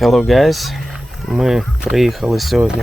Hello guys! Ми приїхали сьогодні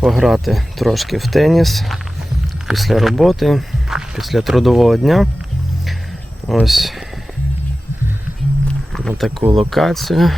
пограти трошки в теніс після роботи, після трудового дня. Ось на таку локацію.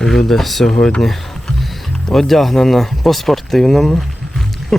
Люди сьогодні одягнено по-спортивному.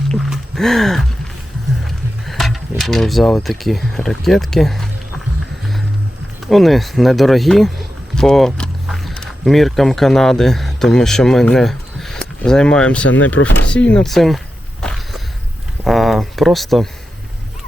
Ми взяли такі ракетки. Вони недорогі по міркам Канади, тому що ми не займаємося не професійно цим, а просто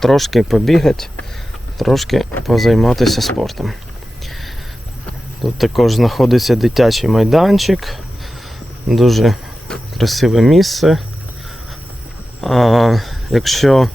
трошки побігати, трошки позайматися спортом. Тут також знаходиться дитячий майданчик, дуже красиве місце. А якщо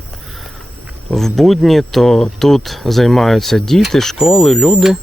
в будні, то тут займаються діти, школи, люди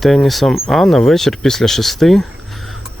тенісом, а на вечір після шести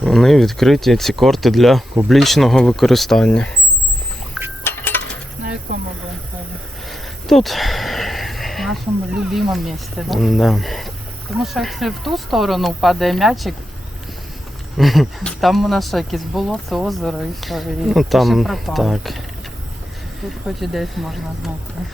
вони відкриті ці корти для публічного використання. На якому будемо? Тут, В нашому любимому місці, да? да. Тому що якщо в ту сторону падає м'ячик, там у нас якесь болото, озеро і все, і ну там пропало. так. Тут хоч і десь можна знайти.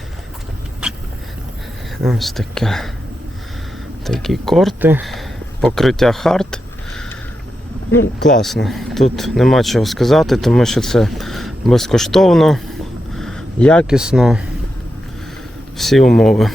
Ось таке. Такі корти, покриття хард. Ну, класно. Тут нема чого сказати, тому що це безкоштовно, якісно, всі умови.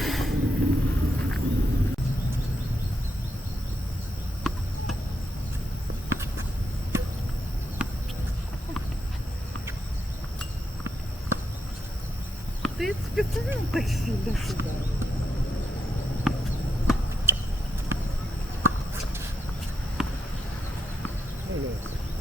Ти спеціально так сильно сюди.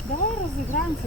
Давай розіграємося.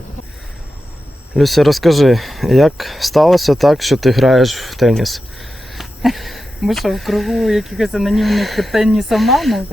Люся, розкажи, як сталося так, що ти граєш в теніс? Ми що, в кругу якихось анонімних тенісоманів?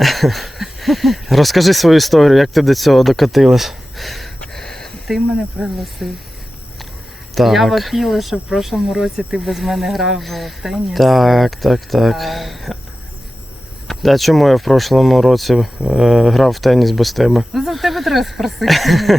Розкажи свою історію, як ти до цього докотилась. Ти мене пригласив. Так. Я вопіла, що в прошлому році ти без мене грав в теніс. Так, так, так. А, А чому я в прошлому році е, грав в теніс без тебе? Ну, за тебе треба спросити.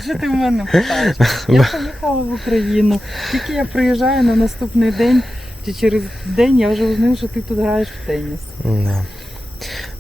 Що ти в мене питаєш? Я поїхала в Україну. Тільки я приїжджаю на наступний день, чи через день я вже узнаю, що ти тут граєш в теніс. Да.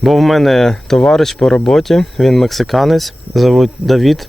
Бо в мене товариш по роботі, він мексиканець, зовуть Давід.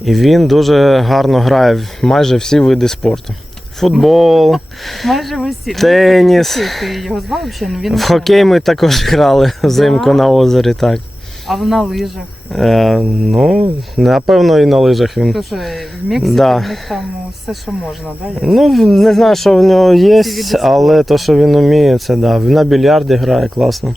І він дуже гарно грає в майже всі види спорту. Футбол, Майже усі. Теніс. Ну, Ти його звав взагалі? Ну, він в хокей ми також грали взимку на озері, так. А в на лижах. Е, ну, напевно, і на лижах він. Тому що в Мексиці Да. в них там все, що можна, да? є? Ну, не знаю, що в нього є, але то, що він вміє, це да. На більярді грає класно.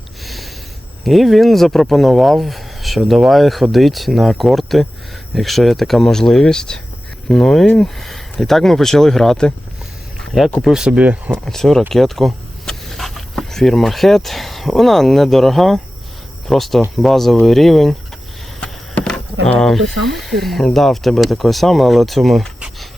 І він запропонував, що давай ходить на корти, якщо є така можливість. Ну і, і так ми почали грати. Я купив собі цю ракетку. Фірма Head. Вона недорога, просто базовий рівень. А? Да, в тебе такий самий, але цю ми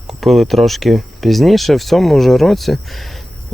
купили трошки пізніше, в цьому вже році.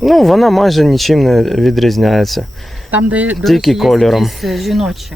Ну, вона майже нічим не відрізняється. Там, де до Тільки речі, кольором. Якісь е, жіночі.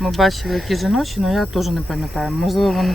Ми бачили, які жіночі, але я теж не пам'ятаю. Можливо, вони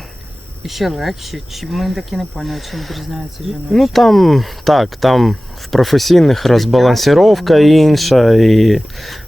ще легші, чи ми таки не поняли, чим відрізняється жіночі. Ну там так, там в професійних розбалансіровка ну, інша і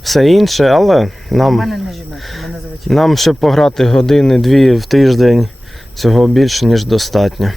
все інше, але У нам, мене не жіночі, у мене звичайно. нам ще пограти години-дві в тиждень цього більше, ніж достатньо.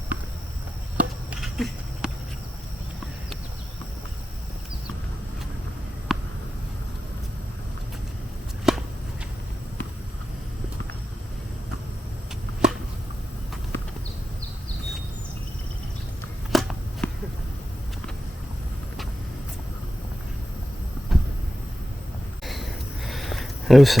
Люся,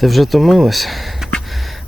ти вже втомилась?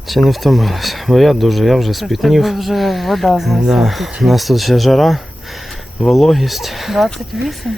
Чи не втомилась? Бо я дуже, я вже спітнів. тебе вже вода Да. У нас тут ще жара, вологість. 28?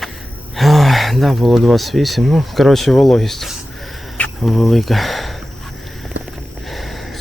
Ой, да, було 28. Ну, коротше, вологість велика.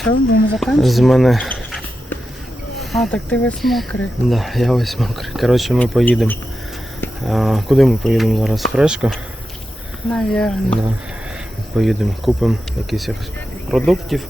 Що, будемо закінчити? З мене, А, так ти весь мокрий. да, я весь мокрий. Коротше, ми поїдемо. Куди ми поїдемо зараз? Фрешко. Навірно. Да. Поїдемо, купимо якихось продуктів.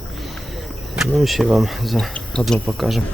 Ну, ще вам заодно покажемо.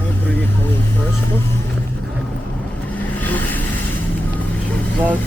Ми приїхали в Фрешко. Щоб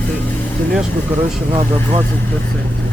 тележку, коротше, треба 25 центів.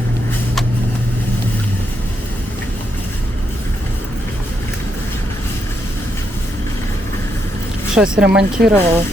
Щось ремонтували.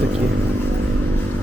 Такі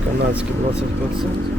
канадські 25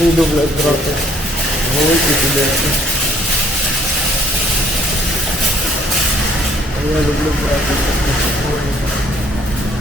Буду, блядь, брати великі підешки. А я люблю брати.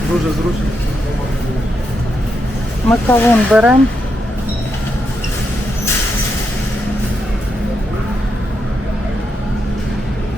Дуже зручно. Ми кавун беремо.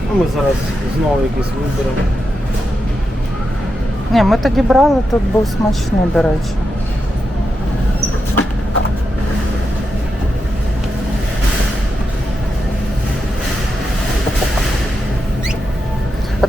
Ну, ми зараз знову якийсь виберемо. Ні, ми тоді брали, тут був смачний, до речі.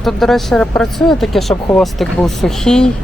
Тут, до речі, працює таке, щоб хвостик був сухий,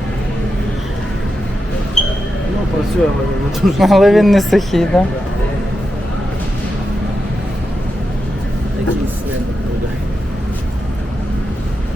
Ну, працює, але не дуже. але він не сухий, так? Да? Якийсь.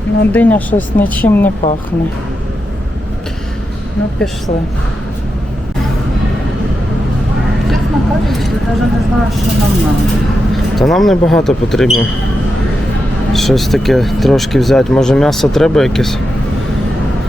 Ну, диня щось нічим не пахне. Ну, пішли. Чесно кажучи, я навіть не знаю, що нам треба. Та нам небагато потрібно. Щось таке трошки взяти. Може м'ясо треба якесь?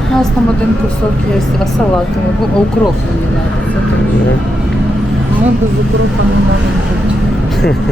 У нас там один кусок є, а салат, а укроп мені треба. Що Ми без укропа не можемо жити.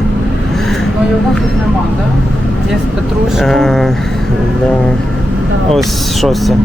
Ну його тут нема, так? Да? Є петрушка. А, да. Так. Ось що це?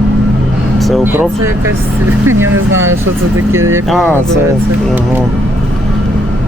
Це укроп? Ні, Це якась, я не знаю, що це таке, як воно А, це ага.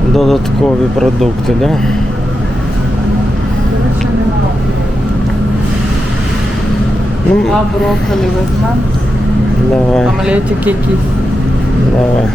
додаткові продукти, так? Да? Ну, А брокколі візьмемо. давай, Омлетик якийсь. давай.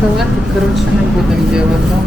Салатик, коротше, не будемо робити, да?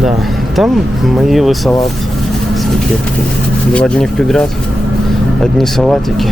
Да. Там ми їли салат. Скільки? Два дні підряд. Одні салатики.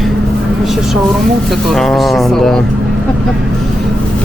Ми ще шаурму, це теж А, почти да. салат.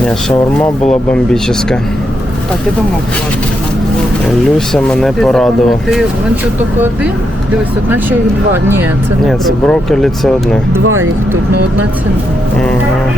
Ні, шаурма була бомбічна. Так, я думав, хватить нам було. Люся мене Ти порадував. запам'ятай, Він тут тільки один? Дивись, тут наче їх два. Ні, це не Ні, це брокколі. це одне. Два їх тут, ну одна ціна. Ага.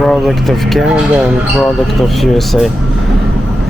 Product of Canada and Product of USA.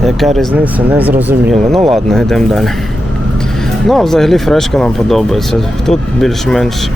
Яка різниця, не зрозуміло. Ну ладно, йдемо далі. Ну, а взагалі фрешка нам подобається. Тут більш-менш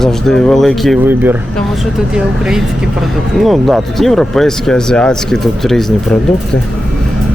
завжди великий вибір. Тому що тут є українські продукти. Ну так, да, тут європейські, азіатські, тут різні продукти.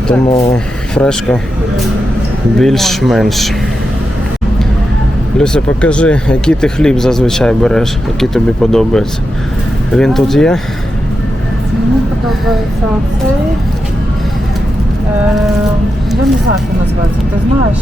Тому фрешка більш-менш. Люся, покажи, який ти хліб зазвичай береш, який тобі подобається. Він тут є? Мені подобається оцей. Е, я не знаю, як він називається, ти знаєш?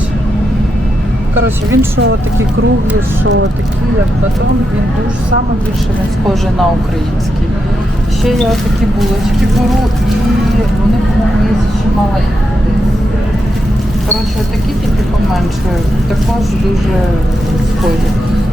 Коротше, він що такий круглий, що такий, як батон, він дуже саме більше він схожий на український. Ще я такі булочки беру і вони, маленькі. Коротше, такі тільки поменше, також дуже схожі.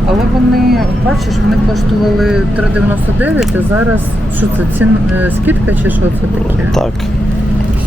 Але вони, бачиш, вони коштували 3,99, а зараз що це, цін, е, скидка чи що це таке? Так.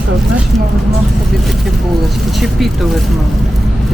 Що, значить ми візьмемо собі такі булочки. Чи піту візьмемо.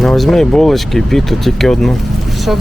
Ну, візьми і булочки, і піту, тільки одну. Щоб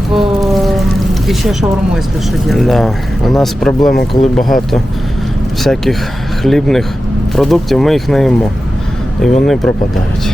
е, ще шаурму, якщо що делать. Да. У нас проблема, коли багато всяких хлібних продуктів, ми їх не їмо. І вони пропадають.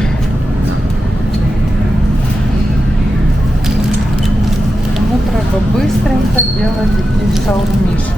Тому треба быстренько делать якісь шаурмішки.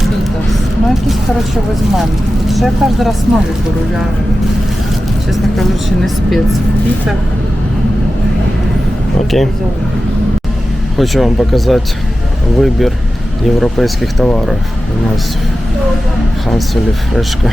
Фітос. Ну якісь, коротше, візьмемо. Що я кожен раз нові беру, я, чесно кажучи, не спец в пітах. Окей. Хочу вам показати вибір європейських товарів. У нас в Хансулі фрешка.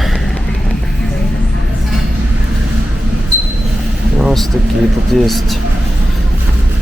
Ось такі тут є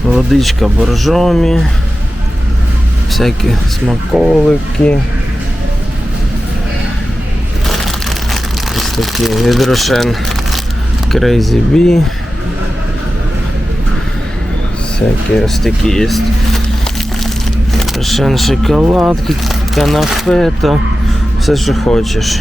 водичка боржомі, всякі смаколики. Ось такі від Рошен Crazy Bee. Всякие ось такі є. Рошен шоколадки, канафета, все що хочеш.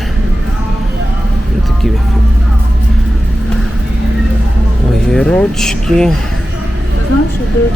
Такі огірочки,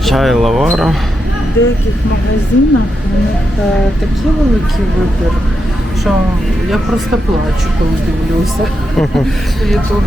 чай лавара. В деяких магазинах у них е, такий великий вибір, що я просто плачу, коли дивлюся.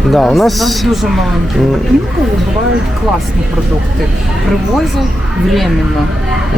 Да, у нас- нас дуже маленький. Інколи бувають класні продукти. Привозять временно.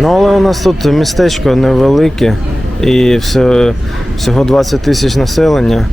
Ну але у нас тут містечко невелике і все, всього 20 тисяч населення,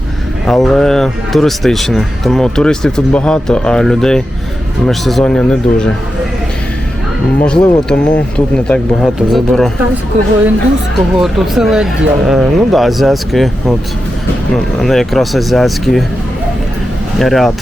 але туристичне. Тому туристів тут багато, а людей в міжсезоння не дуже. Можливо, тому тут не так багато вибору. Китайського, індуського, то цілий відділ. Е, ну так, да, азіатський, от, ну, не якраз азіатський ряд,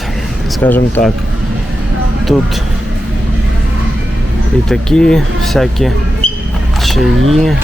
скажімо так. Тут і такі всякі чаї.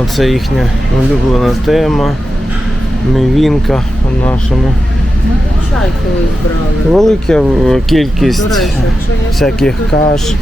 Оце їхня улюблена тема. Мівінка по-нашому. Ми чай колись брали. Велика е, кількість До речі, всяких каш.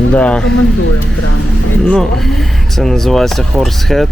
ми Да. рекомендуємо прямо. Ну, це називається horse head.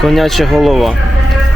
Коняча голова.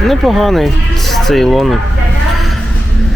Непоганий з цейлону.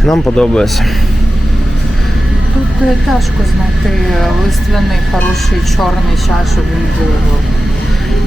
Нам подобається. Тут е, тяжко знайти листвяний хороший чорний чай, щоб він був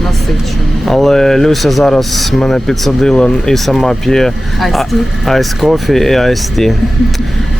насичений. Але Люся зараз мене підсадила і сама п'є айс кофі і айс ті.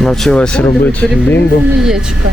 Навчилась робити бімбу. Яєчка.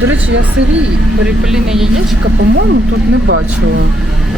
До речі, я сирі перепелине яєчка, по-моєму, тут не бачила.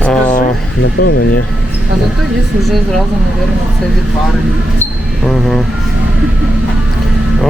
А, напевно, ні. А зато є вже зразу, мабуть, це відварені. Ага.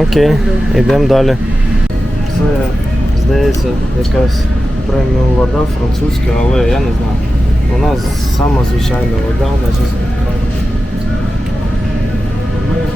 Окей, йдемо далі. Це, здається, якась преміум вода французька, але я не знаю. Вона сама звичайна вода, наче. Ми-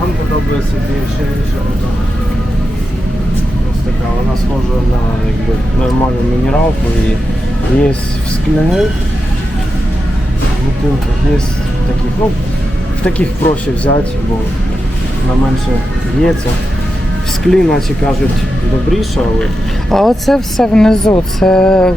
Нам подобається більше інша вода. Ось така, вона схожа на якби, нормальну мінералку і є в скляних бутилках, є таких, ну, в таких проще взяти, бо на менше б'ється. Склі, наче кажуть, добріше, але А оце все внизу, це,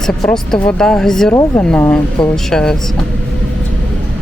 це просто вода газірована, виходить?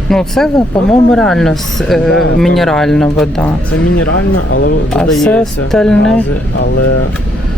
Ну, це, по-моєму, реально е, мінеральна вода. це мінеральна, але А додається все остальне? гази, але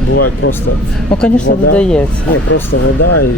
буває просто Ну, звісно, додається. Ні, просто вода і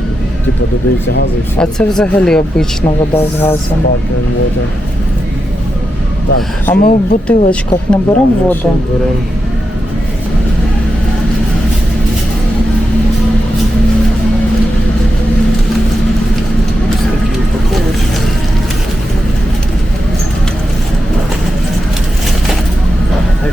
типу додаються гази і все. А це взагалі обична вода з газом. Так, А ми в бутилочках не беремо ми воду. беремо. Ось такі упаковочки.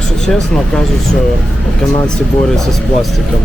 Якщо чесно, кажуть, що канадці борються з пластиком.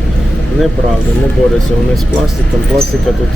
Неправда, не борються вони з пластиком. Пластика тут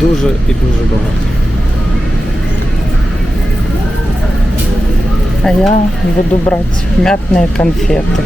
дуже і дуже багато. А я буду брати мятні конфети.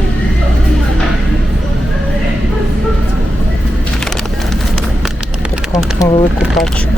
Таку велику пачку.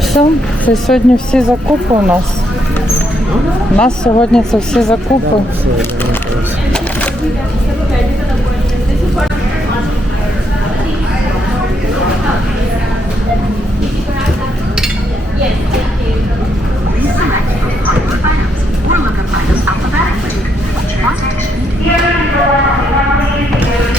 Все, це сьогодні всі закупи у нас. У нас сегодня це всі закупи.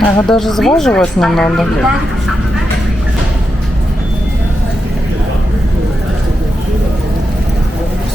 Его даже зваживать не надо.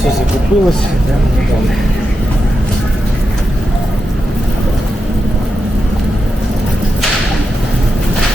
Все закупилось, йдемо додому.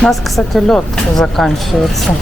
У нас, кстати, лед заканчивается.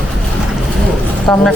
Там, як...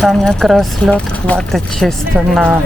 Там якраз лед хватить чисто на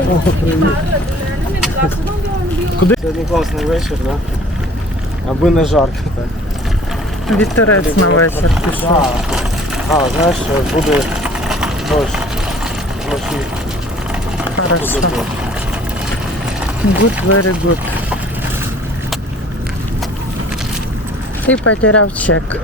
Куди? Сьогодні класний вечір, да? Аби не жарко так. вітерець на вечір пішов. А, знаєш, буде дощ. Вночі буде Хорошо. дощ. Good, very good. Ти потеряв чек.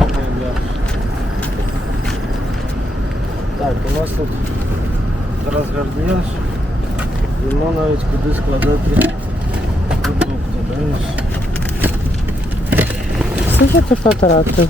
Ага, да. Так, у нас тут зараз гардіяж. Йому навіть куди складати продукти, бачиш? Скільки ти потратив?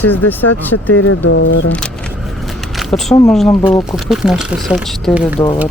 64 долари. От що можна було купити на 64 долари?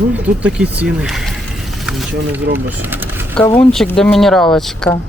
Ну, тут такі ціни. Нічого не зробиш. Кавунчик да мінералочка.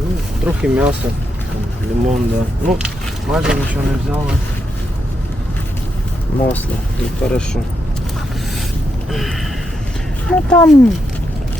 Ну, трохи м'яса, там, лимон, да. Ну, майже нічого не взяли. Масло, ну хорошо. Ну там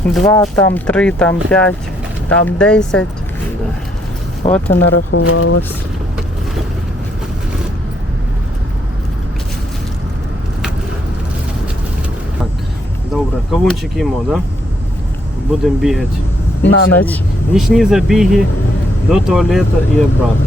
2, там 3, там 5, там 10. Да. От і нарахувалось. Так, добре. Кавунчик їмо, да? Будемо бігати. На Нічні- ніч. Нічні забіги до туалету і обратно.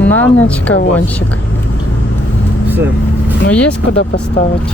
На ніч кавунчик. Все. Ну є куди поставити.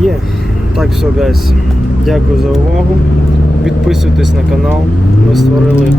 Є. Так, все, гайс. Дякую за увагу. Підписуйтесь на канал. Ми створили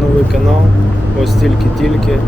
новий канал. Ось тільки-тільки.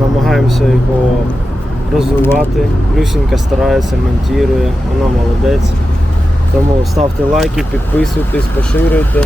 Намагаємося його розвивати. Люсінька старається, монтує, вона молодець. Тому ставте лайки, підписуйтесь, поширюйте.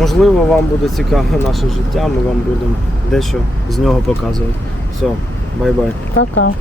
Можливо, вам буде цікаве наше життя, ми вам будемо дещо з нього показувати. Все, бай-бай. Пока.